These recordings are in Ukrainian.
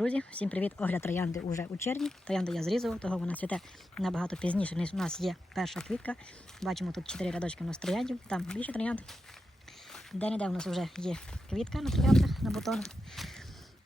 Друзі, всім привіт! Огляд троянди уже у червні. Троянду я зрізав, того вона цвіте набагато пізніше, ніж у нас є перша квітка. Бачимо тут 4 рядочки у нас трояндів, там більше троянд. Де-не-де у нас вже є квітка на трояндах, на бутонах.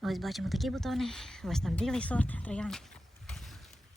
Ось бачимо такі бутони, ось там білий сорт троянд.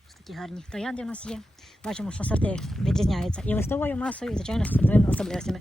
Ось такі гарні троянди у нас є. Бачимо, що сорти відрізняються і листовою масою, і, звичайно, сортовими особливостями.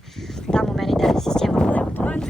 Там у мене йде система поливу туман.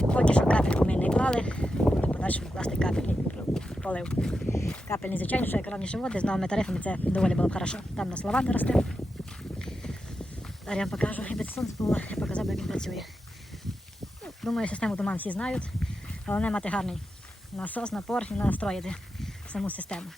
Ну, поки що капельку ми не клали, будемо класти капельний полив. Капельний, звичайно, що як води, з новими тарифами це доволі було б хорошо. Там у нас лаванда росте. Зараз я вам покажу, і без сонця було, я показав, як він працює. Думаю, систему туман всі знають. Головне мати гарний насос, напор і настроїти саму систему.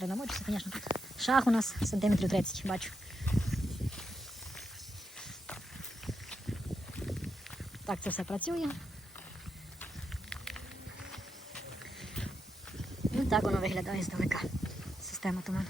Реномочиться, звісно, тут. Шах у нас сантиметрів 30, бачу. Так це все працює. І так воно виглядає здалека. Система туман.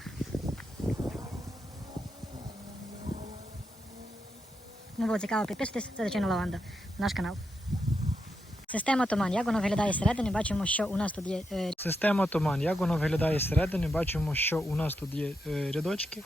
Кому було цікаво, підписуйтесь, це звичайно лаванда. Наш канал. Система туман. Як воно виглядає зсередини, бачимо, що у нас тут є е, Система туман. Як воно виглядає зсередини, бачимо, що у нас тут є е, рядочки.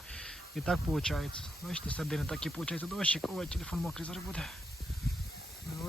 І так виходить. Бачите, зсередини так і виходить дощик. Ой, телефон мокрий зараз буде.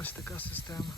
Ось така система.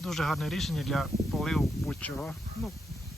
Дуже гарне рішення для поливу будь-чого. Ну,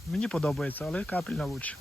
мені подобається, але капельна лучше.